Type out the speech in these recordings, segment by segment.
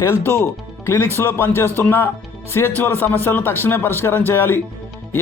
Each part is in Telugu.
హెల్త్ క్లినిక్స్లో పనిచేస్తున్న సిహెచ్ఓల సమస్యలను తక్షణమే పరిష్కారం చేయాలి.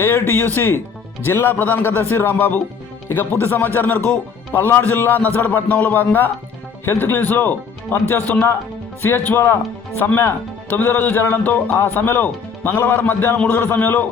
ఏఐటియుసి జిల్లా ప్రధాన కార్యదర్శి రాంబాబు. ఇక పూర్తి సమాచారం మేరకు పల్నాడు జిల్లా నర్సరాపట్నంలో భాగంగా హెల్త్ క్లినిక్స్లో పనిచేస్తున్న సిహెచ్ఓల సమ్మె తొమ్మిదో రోజు జరగడంతో ఆ సమ్మెలో మంగళవారం మధ్యాహ్నం మూడు గంటల సమయంలో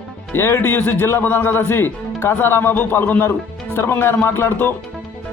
ఏఐటియుసి జిల్లా ప్రధాన కార్యదర్శి కాసా రాంబాబు పాల్గొన్నారు. స్థిరంగా ఆయన మాట్లాడుతూ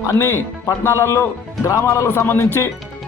అన్ని పట్టణాలలో గ్రామాలకు సంబంధించి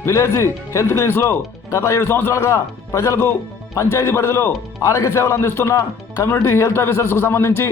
విలేజ్ హెల్త్ క్లినిక్స్లో గత ఏడు సంవత్సరాలుగా ప్రజలకు పంచాయతీ పరిధిలో ఆరోగ్య సేవలు అందిస్తున్న కమ్యూనిటీ హెల్త్ ఆఫీసర్స్కు సంబంధించి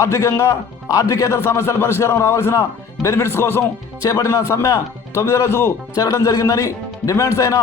ఆర్థికంగా ఆర్థికేతర సమస్యల పరిష్కారం రావాల్సిన బెనిఫిట్స్ కోసం చేపట్టిన సమ్మె తొమ్మిదో రోజుకు చేరడం జరిగిందని డిమాండ్స్ అయిన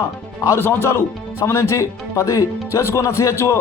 ఆరు సంవత్సరాలు సంబంధించి ప్రతి చేసుకున్న సిహెచ్ఓ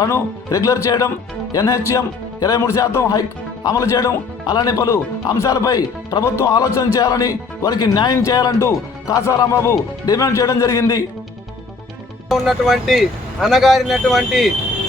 లను రెగ్యులర్ చేయడం ఎన్హెచ్ఎం ఇరవై మూడు శాతం హైక్ అమలు చేయడం అలానే పలు అంశాలపై ప్రభుత్వం ఆలోచన చేయాలని వారికి న్యాయం చేయాలంటూ కాసారాంబాబు డిమాండ్ చేయడం జరిగింది. ఉన్నటువంటి అనగారినటువంటి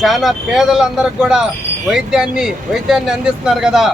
చాలా పేదలందరికి కూడా వైద్యాన్ని వైద్యాన్ని అందిస్తున్నారు కదా.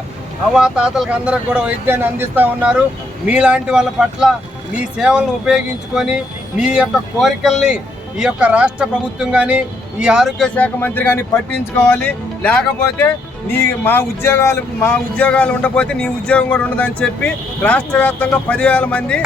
అవ్వా తాతలకు అందరికి కూడా వైద్యాన్ని అందిస్తూ ఉన్నారు. మీలాంటి వాళ్ళ పట్ల మీ సేవలను ఉపయోగించుకొని మీ యొక్క కోరికల్ని ఈ యొక్క రాష్ట్ర ప్రభుత్వం కానీ ఈ ఆరోగ్య శాఖ మంత్రి కానీ పట్టించుకోవాలి. లేకపోతే నీ మా ఉద్యోగాలు మా ఉద్యోగాలు ఉండకపోతే నీ ఉద్యోగం కూడా ఉండదని చెప్పి రాష్ట్ర వ్యాప్తంగా పదివేల మంది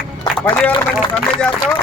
పదివేల మంది సమ్మె చేస్తాం.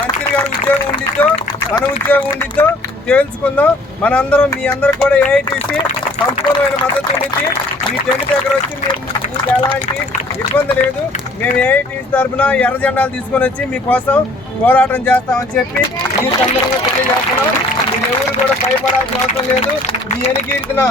మంత్రి గారు ఉద్యోగం ఉండిద్దో మన ఉద్యోగం ఉండిద్దో తేల్చుకుందాం. మనందరం మీ అందరికి కూడా ఏఐటీసీ సంపూర్ణమైన మద్దతు ఉండిద్ది. మీ టెంట్ దగ్గర వచ్చి మేము మీకు ఎలాంటి ఇబ్బంది లేదు. మేము ఏఐటీసీ తరఫున ఎర్ర జెండాలు తీసుకొని వచ్చి మీకోసం పోరాటం చేస్తామని చెప్పి ఈ సందర్భంగా తెలియజేస్తున్నాం. మీరు ఎవరు కూడా భయపడాల్సిన అవసరం లేదు. మీ ఎనికీర్తిన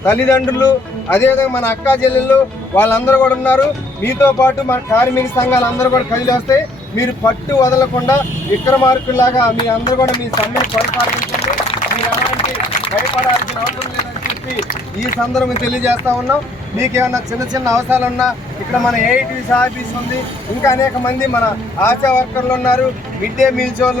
తల్లిదండ్రులు అదేవిధంగా మన అక్క చెల్లెళ్ళు వాళ్ళందరూ కూడా ఉన్నారు. మీతో పాటు మన కార్మిక సంఘాలు అందరూ కూడా కదిలి వస్తాయి. మీరు పట్టు వదలకుండా విక్రమార్కుల్లాగా మీ అందరూ కూడా మీ సమ్మెను కొనసాగించండి. మీరు ఎలాంటి భయపడాల్సిన అవసరం లేదని చెప్పి ఈ సందర్భం తెలియజేస్తా ఉన్నాం. మీకేమన్నా చిన్న చిన్న అవసరాలు ఉన్నా ఇక్కడ మన ఏఐటీసీ ఆఫీస్ ఉంది. ఇంకా అనేక మంది మన ఆశా వర్కర్లు ఉన్నారు. మిడ్ డే మీల్స్ వాళ్ళు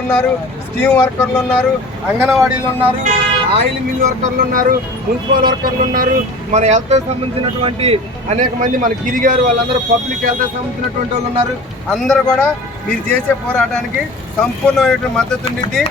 ఉన్నారు. స్టీమ్ వర్కర్లు ఉన్నారు. అంగన్వాడీలు ఉన్నారు. ఆయిల్ మిల్ వర్కర్లు ఉన్నారు. మున్సిపల్ వర్కర్లు ఉన్నారు. మన హెల్త్ సంబంధించినటువంటి అనేక మంది మన గిరిగారు వాళ్ళందరూ పబ్లిక్ హెల్త్ సంబంధించినటువంటి వాళ్ళు ఉన్నారు. అందరూ కూడా మీరు చేసే పోరాటానికి సంపూర్ణమైనటువంటి మద్దతు ఉండిద్ది.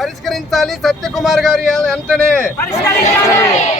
పరిష్కరించాలి సత్యకుమార్ గారి వెంటనే.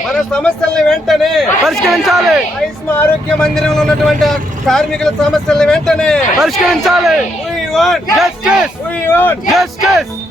మన సమస్యల్ని వెంటనే. పరిష్కరించాలి! ఆయుష్మా ఆరోగ్య మందిరంలో ఉన్నటువంటి కార్మికుల సమస్యల్ని వెంటనే. పరిష్కరించాలి!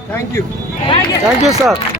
Thank you thank you sir